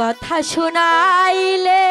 কথা শোনাইলে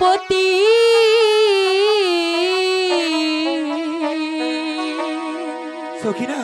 পতি সখিনা।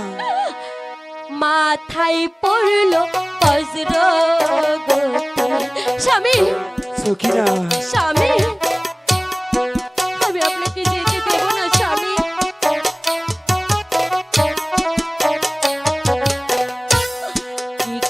মাথায় পড়ল বজ্র স্বামী সখিনা। স্বামী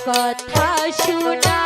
কথা শোনা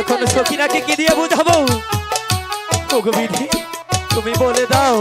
এখন সখিনাকে কি দিয়ে বুঝাবো? তুমি বলে দাও।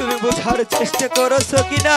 তুমি বোঝার চেষ্টা করছ কিনা?